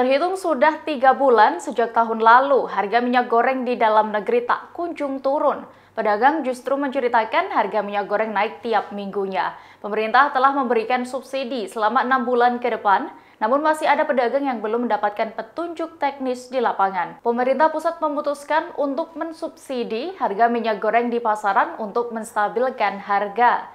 Terhitung sudah tiga bulan sejak tahun lalu, harga minyak goreng di dalam negeri tak kunjung turun. Pedagang justru menceritakan harga minyak goreng naik tiap minggunya. Pemerintah telah memberikan subsidi selama enam bulan ke depan, namun masih ada pedagang yang belum mendapatkan petunjuk teknis di lapangan. Pemerintah pusat memutuskan untuk mensubsidi harga minyak goreng di pasaran untuk menstabilkan harga.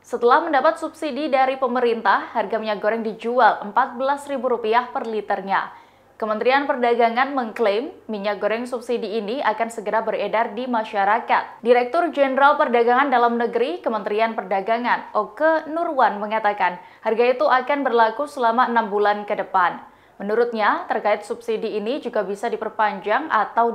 Setelah mendapat subsidi dari pemerintah, harga minyak goreng dijual Rp14.000 per liternya. Kementerian Perdagangan mengklaim minyak goreng subsidi ini akan segera beredar di masyarakat. Direktur Jenderal Perdagangan Dalam Negeri Kementerian Perdagangan, Oke Nurwan mengatakan harga itu akan berlaku selama enam bulan ke depan. Menurutnya, terkait subsidi ini juga bisa diperpanjang atau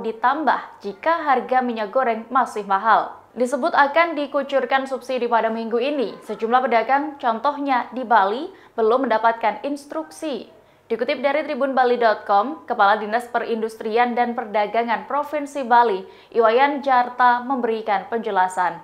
ditambah jika harga minyak goreng masih mahal. Disebut akan dikucurkan subsidi pada minggu ini. Sejumlah pedagang, contohnya di Bali, belum mendapatkan instruksi. Dikutip dari tribunbali.com, Kepala Dinas Perindustrian dan Perdagangan Provinsi Bali, Iwayan Jarta memberikan penjelasan.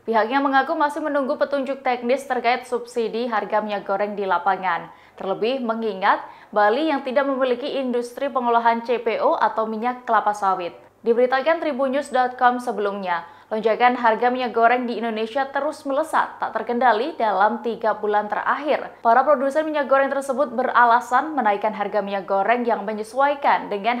Pihaknya mengaku masih menunggu petunjuk teknis terkait subsidi harga minyak goreng di lapangan. Terlebih mengingat Bali yang tidak memiliki industri pengolahan CPO atau minyak kelapa sawit. Diberitakan tribunnews.com sebelumnya, Lonjakan harga minyak goreng di Indonesia terus melesat, tak terkendali dalam tiga bulan terakhir. Para produsen minyak goreng tersebut beralasan menaikkan harga minyak goreng yang menyesuaikan dengan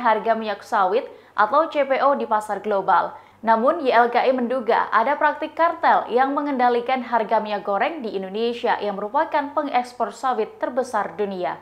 harga minyak sawit atau CPO di pasar global. Namun, YLKI menduga ada praktik kartel yang mengendalikan harga minyak goreng di Indonesia yang merupakan pengekspor sawit terbesar dunia.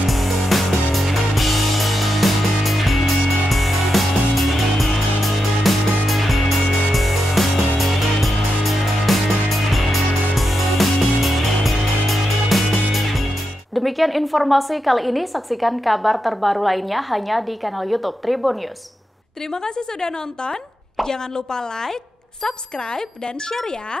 Demikian informasi kali ini, saksikan kabar terbaru lainnya hanya di kanal YouTube Tribun News. Terima kasih sudah nonton, jangan lupa like, subscribe, dan share ya!